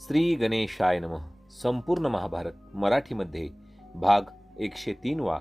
श्री गणेशाय नमः. संपूर्ण महाभारत मराठीमध्ये भाग एकशे तीन वा.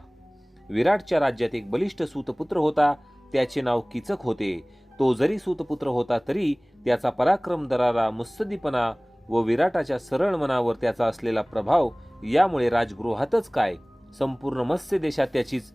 विराटच्या राज्यात एक बलिष्ठ सूतपुत्र होता त्याचे नाव किचक होते. तो जरी सूतपुत्र होता तरी त्याचा पराक्रम दरारा मुत्सद्दीपणा व विराटाच्या सरळ मनावर त्याचा असलेला प्रभाव यामुळे राजगृहातच काय? संपूर्ण मत्स्य देशात त्याचीच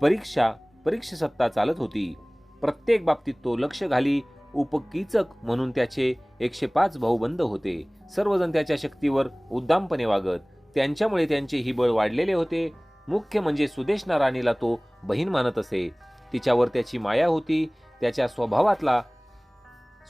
परीक्षा परीक्षसत्ता चालत होती. प्रत्येक बाबतीत तो लक्ष घाली उपकीचक म्हणून त्याचे एकशे पाच भाऊबंद होते. सर्वजण त्याच्या शक्तीवर उद्दामपणे वागत त्यांच्यामुळे त्यांचे ही बळ वाढलेले होते. मुख्य म्हणजे सुदेशना राणीला तो बहीण मानत असे. तिच्यावर त्याची माया होती. त्याच्या स्वभावातला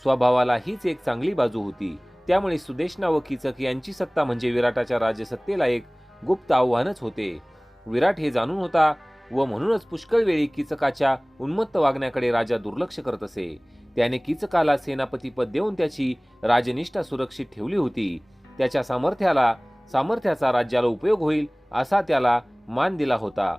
स्वभावाला हीच एक चांगली बाजू होती. त्यामुळे सुदेशना व किचक यांची सत्ता म्हणजे विराटाच्या राजसत्तेला एक गुप्त आव्हानच होते. विराट हे जाणून होता व म्हणूनच पुष्कळ वेळी किचकाच्या उन्मत्त वागण्याकडे राजा दुर्लक्ष करत असे. त्याने किचकाला सेनापतीपद देऊन त्याची राजनिष्ठा सुरक्षित ठेवली होती. त्याच्या सामर्थ्याला सामर्थ्याचा राज्याला उपयोग होईल असा त्याला मान दिला होता.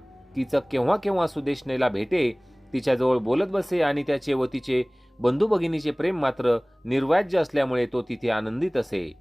किचक केव्हा केव्हा सुदेशनेला भेटे तिच्याजवळ बोलत बसे आणि त्याचे व तिचे बंधू भगिनीचे प्रेम मात्र निर्वाज्य असल्यामुळे तो तिथे आनंदित असे.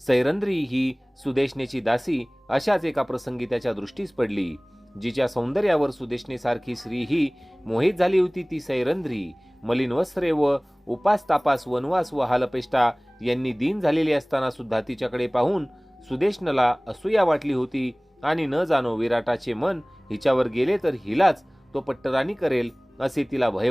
सैरंद्री ही सुदेशनेची दासी अशाच एका प्रसंगी त्याच्या दृष्टीस पडली. जिच्या सौंदर्यावर सुदेशनेसारखी स्त्री ही मोहित झाली होती ती सैरंद्री. मलिन वस्त्रे व उपास तापास वनवास व हालपेष्टा यांनी दिन झालेली असताना सुद्धा तिच्याकडे पाहून सुदेशनला असूया वाटली होती आणि न जाणो विराटाचे मन हिच्यावर गेले तर हिलाच तो पट्टराणी करेल असे तिला भय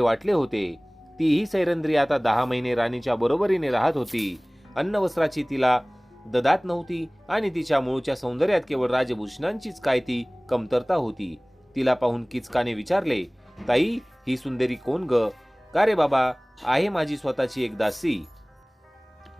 वाटले होते. ती ही सैरंद्री आता दहा महिने राणीच्या बरोबरीने राहत होती. अन्न वस्त्राची तिला ददात नव्हती आणि तिच्या मूळच्या सौंदर्यात केवळ राजभूषणांचीच काय ती कमतरता होती. तिला पाहून किचकाने विचारले ताई ही सुंदरी कोण ग? का रे बाबा? आहे माझी स्वतःची एक दासी.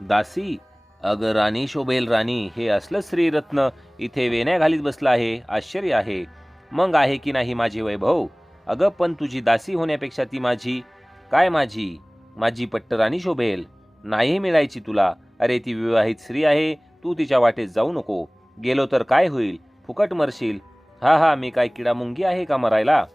दासी? अग राणी शोभेल राणी हे असलं श्रीरत्न इथे वेण्या घालीत बसला आहे आश्चर्य आहे. मग आहे की नाही माझे वैभव? अगं पण तुझी दासी होण्यापेक्षा ती माझी. काय माझी? माझी पट्टराणी शोभेल. नाही मिळायची तुला. अरे ती विवाहित स्त्री आहे. तू तिच्या वाटेत जाऊ नको. गेलो तर काय होईल? फुकट मरशील. हा हा मी काय किडा मुंगी आहे का मरायला?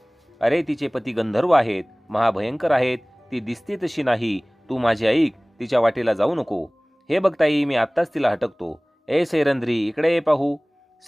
अरे तिचे पती गंधर्व आहेत. महाभयंकर आहेत. ती दिसते तशी नाही. तू माझी ऐक तिच्या वाटेला जाऊ नको. हे बघताई मी आत्ताच तिला हटकतो. ए सैरंद्री इकडे ये पाहू.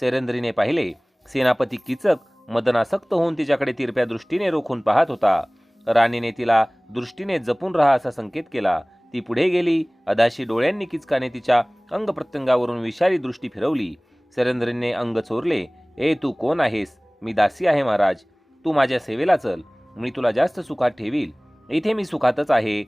सैरंद्रीने पाहिले सेनापती किचक मदनासक्त होऊन तिच्याकडे तिरप्या दृष्टीने रोखून पाहत होता. राणीने तिला दृष्टीने जपून राहा असा संकेत केला. ती पुढे गेली अदाशी डोळ्यांनी किचकाने तिच्या अंगप्रत्यंगावरून विषारी दृष्टी फिरवली. सैरंद्रीने अंग चोरले ए तू कोण आहेस? मी दासी आहे महाराज. तू माझ्या सेवेला चल. मी तुला जास्त सुखात ठेवील. इथे मी सुखातच आहे.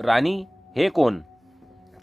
राणी हे कोण?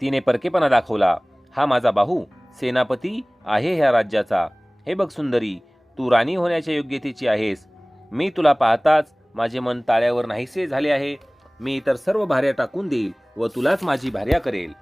तिने परकेपणा दाखवला. हा माझा बाहू सेनापती आहे ह्या राज्याचा. हे बघ सुंदरी तू राणी होण्याच्या योग्यतेची आहेस. मी तुला पाहताच माझे मन ताळ्यावर नाहीसे झाले आहे. मी इतर सर्व भार्या टाकून देईल व तुलाच माझी भार्या करेल.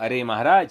अरे महाराज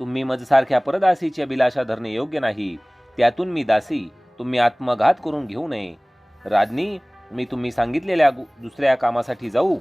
तुम्ही मजसारख्या परदासीची अभिलाषा धरणे योग्य नाही. त्यातून मी दासी तुम्ही आत्मघात करून घेऊ नये. राजनी मी तुम्ही सांगितलेल्या दुसऱ्या कामासाठी जाऊ.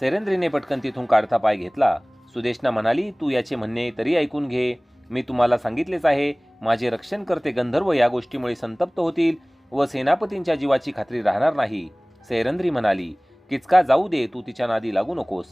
सैरेंद्रीने पटकन तिथून काढता पाय घेतला. सुदेशना म्हणाली तू याचे म्हणणे तरी ऐकून घे. मी तुम्हाला सांगितलेच आहे माझे रक्षण करते गंधर्व या गोष्टीमुळे संतप्त होतील व सेनापतींच्या जीवाची खात्री राहणार नाही. सैरंद्री म्हणाली किचका जाऊ दे तू तिच्या नादी लागू नकोस.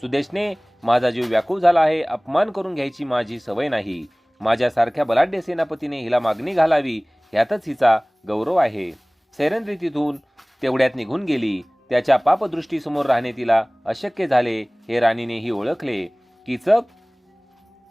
सुदेशने माझा जीव व्याकुळ झाला आहे अपमान करून घ्यायची माझी सवय नाही. माझ्यासारख्या बलाढ्य सेनापतीने हिला मागणी घालावी ह्यातच हिचा गौरव आहे. सैरंद्री तिथून तेवढ्यात निघून गेली. त्याच्या पापदृष्टीसमोर राहणे तिला अशक्य झाले. हे राणीनेही ओळखले. की चक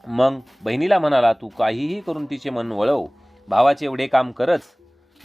मग बहिणीला म्हणाला तू काहीही करून तिचे मन वळव. भावाचे एवढे काम करच.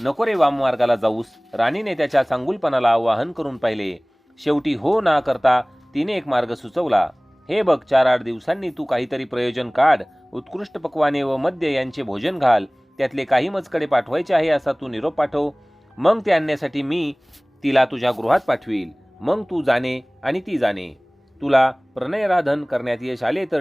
नको रे वाममार्गाला जाऊस. राणीने त्याच्या चांगुलपणाला आवाहन करून पाहिले. शेवटी हो ना करता. तिने एक मार्ग सुचवला. हे बघ चार आठ दिवसांनी तू काहीतरी प्रयोजन काढ. उत्कृष्ट पक्वाने व मद्य यांचे भोजन घाल. त्यातले काही मजकडे पाठवायचे आहे असा तू निरोप पाठव. मग ते आणण्यासाठी मी तिला तुझ्या गृहात पाठवील. मग तू जाणे आणि ती जाणे. तुला प्रणयराधन करण्यात यश आले तर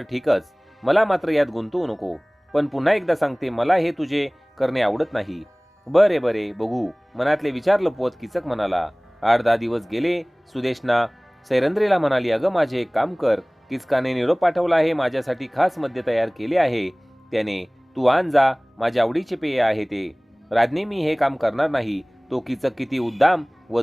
ठीकच. मला मात्र यात गुंतवू नको. पण पुन्हा एकदा सांगते मला हे तुझे करणे आवडत नाही. बरे बरे बघू. मनातले विचार लपवत किचक म्हणाला. आठ दहा दिवस गेले. सुदेशना सैरंद्रेला म्हणाली अगं माझे एक काम कर. किचकाने निरोप पाठवला आहे. माझ्यासाठी खास मद्य तयार केले आहे. त्याने तू आण जा. माझ्या आवडीचे पेय आहे ते. राजने मी हे काम करणार नाही. तो किचक किती उद्दाम व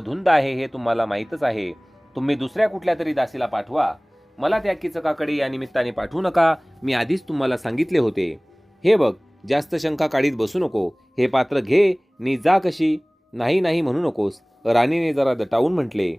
धुंद आहे हे तुम्हाला माहीतच आहे. तुम्ही दुसऱ्या कुठल्या तरी दासीला पाठवा. मला त्या किचकाकडे या निमित्ताने पाठवू नका. मी आधीच तुम्हाला सांगितले होते. हे बघ जास्त शंका काढीत बसू नको. हे पात्र घे नी जा कशी. नाही नाही म्हणू नकोस. राणीने जरा दटावून म्हटले.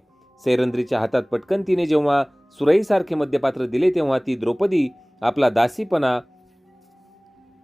सैरंद्रीच्या हातात पटकन तिने जेव्हा सुरईसारखे मद्यपात्र दिले तेव्हा ती द्रौपदी आपला दासीपणा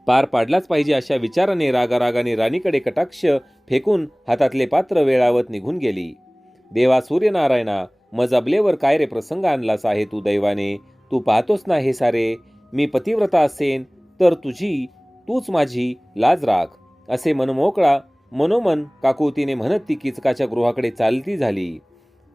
पार पाडलाच पाहिजे अशा विचाराने रागारागाने राणीकडे कटाक्ष फेकून हातातले पात्र वेळावत निघून गेली. देवा सूर्यनारायणा मजबलेवर काय रे प्रसंग आणलास आहे तू दैवाने? तू पाहतोस ना हे सारे? मी पतिव्रता असेन तर तुझी तूच माझी लाज राख. असे मनमोकळा मनोमन काकुतीने म्हणत ती किचकाच्या गृहाकडे चालती झाली.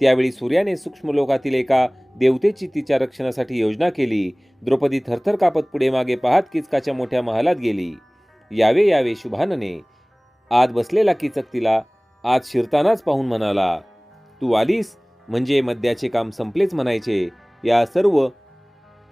त्यावेळी सूर्याने सूक्ष्मलोकातील एका देवतेची तिच्या रक्षणासाठी योजना केली. द्रौपदी थरथर कापत पुढे मागे पाहत किचकाच्या मोठ्या महालात गेली. यावे यावे शुभानने. आत बसलेला किचक तिला आत शिरतानाच पाहून म्हणाला तू आलीस? म्हणजे मद्याचे काम संपलेच म्हणायचे. या सर्व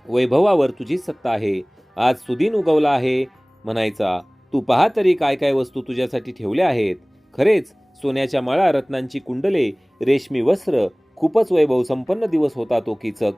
वैभवावर तुझीच सत्ता आहे. आज सुदीन उगवला आहे म्हणायचा. तू पहा तरी काय काय वस्तू तुझ्यासाठी ठेवल्या आहेत. खरेच सोन्याच्या माळा रत्नांची कुंडले रेशमी वस्त्र खूपच वैभव संपन्न दिवस होता तो किचक.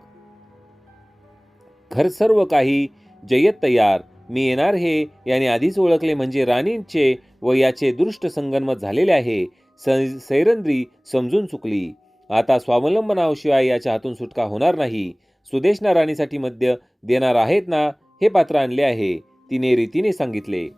घर सर्व काही जय्यत तयार मी येणार हे याने आधीच ओळखले म्हणजे राणींचे व याचे दृष्ट संगनमत झालेले आहे स- सैरंद्री समजून चुकली. आता स्वावलंबनाशिवाय याच्या हातून सुटका होणार नाही. सुदेशना राणीसाठी मद्य देणार आहेत ना हे पात्र आणले आहे तिने रीतीने सांगितले.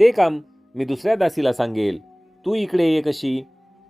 ते काम मी दुसऱ्या दासीला सांगेल. तू इकडे ये कशी?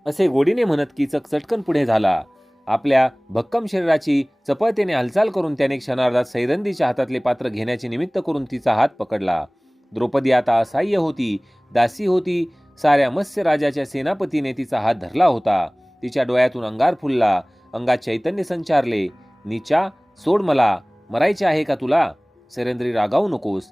असे गोडीने म्हणत कीचक चटकन पुढे झाला. आपल्या भक्कम शरीराची चपळतेने हालचाल करून त्याने क्षणार्धात सैरंदीच्या हातातले पात्र घेण्याचे निमित्त करून तिचा हात पकडला. द्रौपदी आता असहाय्य होती दासी होती साऱ्या मत्स्य राजाच्या सेनापतीने तिचा हात धरला होता. तिच्या डोळ्यातून अंगार फुलला अंगात चैतन्य संचारले. नीचा सोड मला मरायचे आहे का तुला? सैरेंद्री रागावू नकोस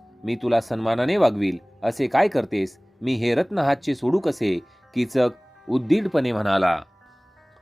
मी तुला सन्मानाने वागवील असे काय करतेस? मी हे रत्न हातचे सोडू कसे? कीचक उद्दीडपणे म्हणाला.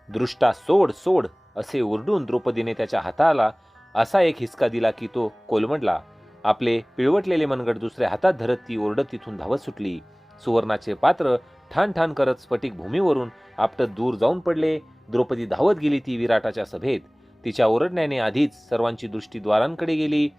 दृष्टा सोड सोड असे ओरडून द्रौपदीने त्याच्या हाताला असा एक हिसका दिला की तो कोलमडला. आपले पिळवटलेले मनगट दुसऱ्या हातात धरत ती ओरडत तिथून धावत सुटली. सुवर्णाचे पात्र ठाण ठाण करत स्फटिक भूमीवरून आपटत दूर जाऊन पडले. द्रौपदी धावत गेली ती विराटाच्या सभेत. तिच्या ओरडण्याने आधीच सर्वांची दृष्टी द्वारांकडे गेली.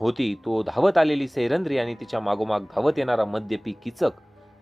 होती तो धावत आलेली सैरंद्री आणि तिच्या मागोमाग धावत येणारा मद्यपी किचक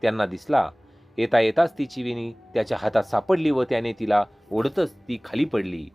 त्यांना दिसला. येता येताच तिची विणी त्याच्या हातात सापडली व त्याने तिला ओढतच ती खाली पडली.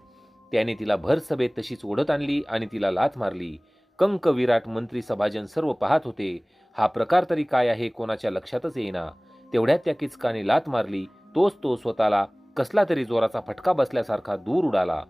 त्याने तिला भर सभेत तशीच ओढत आणली आणि तिला लाथ मारली. कंक विराट मंत्री सभाजन सर्व पाहत होते. हा प्रकार तरी काय आहे कोणाच्या लक्षातच येईना. तेवढ्यात त्या किचकाने लाथ मारली. तोच तो स्वतःला कसला तरी जोराचा फटका बसल्यासारखा दूर उडाला.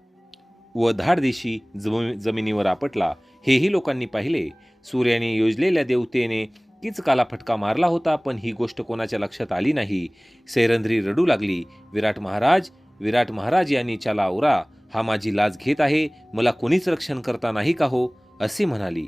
व धाड दिशी जम जमिनीवर आपटला. हेही लोकांनी पाहिले. सूर्याने योजलेल्या देवतेने किचकाला फटका मारला होता पण ही गोष्ट कोणाच्या लक्षात आली नाही. सैरंद्री रडू लागली. विराट महाराज विराट महाराज यांनी चला ओरा हा माझी लाज घेत आहे. मला कोणीच रक्षण करता नाही का हो? असे म्हणाली.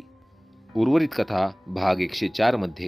उर्वरित कथा भाग एकशे चारमध्ये